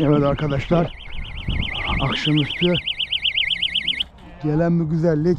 Evet arkadaşlar. Akşamüstü gelen bir güzellik.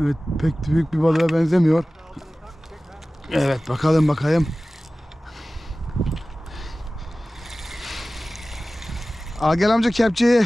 Evet pek büyük bir balığa benzemiyor. Evet bakalım bakayım. Al gel amca kepçeyi.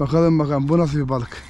Bakalım bakalım bu nasıl bir balık.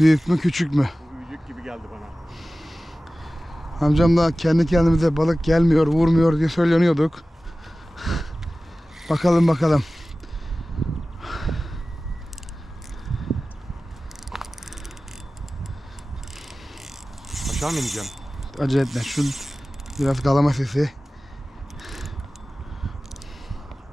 Büyük mü küçük mü? Büyük gibi geldi bana. Amcamla kendi kendimize balık gelmiyor, vurmuyor diye söyleniyorduk. Bakalım bakalım. Aşağı mı ineceğim? Acele etme. Şu biraz galama sesi.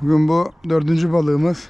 Bugün bu dördüncü balığımız.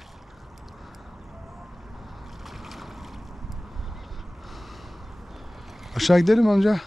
Aşağı gidelim amca.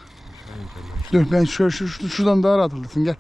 Dur ben şöyle şu, şu- şuradan daha rahat alırsın gel.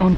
An-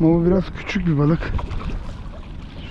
Ama bu biraz küçük bir balık.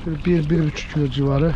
Şöyle bir, bir buçuk kilo civarı.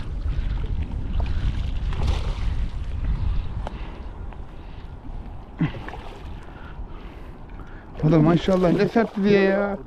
O da maşallah ne sertti diye ya.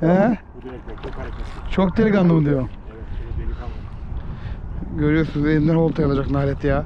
He? Çok delikanlı mı diyor. Evet. Bu da delikanlı. Görüyorsunuz elimden olta alacak nalet ya.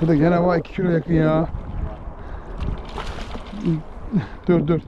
Bu da gene var 2 kilo yakın ya. Dur dur.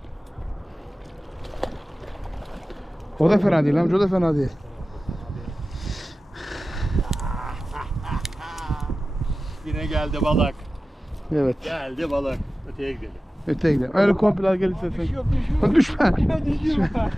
O da fena değil amca o da fena değil. Yine geldi balık. Evet. Geldi balık. Öteye gidelim. Öteye gidelim. Öyle komple gel istersen. Yok düşme. Düşme. Düşme.